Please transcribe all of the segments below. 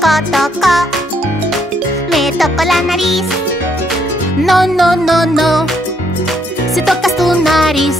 Toco, toco. Me toco la nariz. No, no, no, no. Si tocas tu nariz,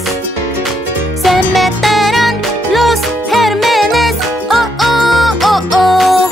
se meterán los gérmenes. Oh, oh, oh, oh.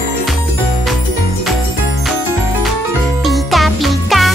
Pica, pica.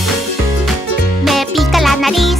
Me pica la nariz.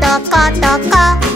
Toco, toco.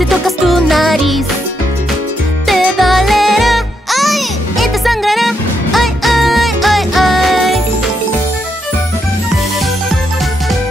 Si tocas tu nariz, te dolerá. ¡Ay! Y te sangrará. ¡Ay, ay, ay, ay!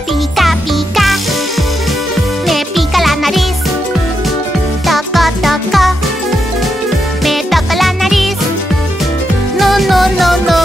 Pica, pica. Me pica la nariz. Toco, toco. Me toco la nariz. No, no, no, no.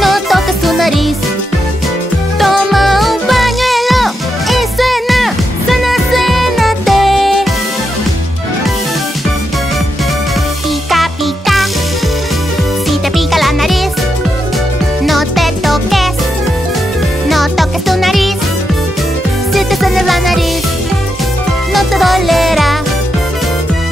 No toques tu nariz.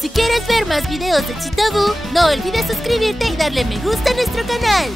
Si quieres ver más videos de Chitaboo, no olvides suscribirte y darle me gusta a nuestro canal.